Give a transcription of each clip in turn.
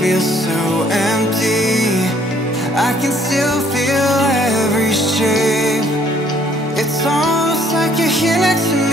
you're so empty. I can still feel every shape. It's almost like you're here next to me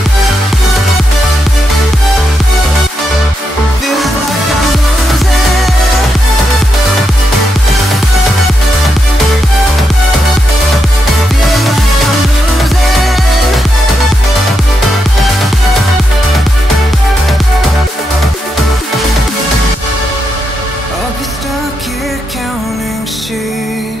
be stuck here counting sheep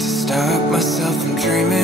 to stop myself from dreaming.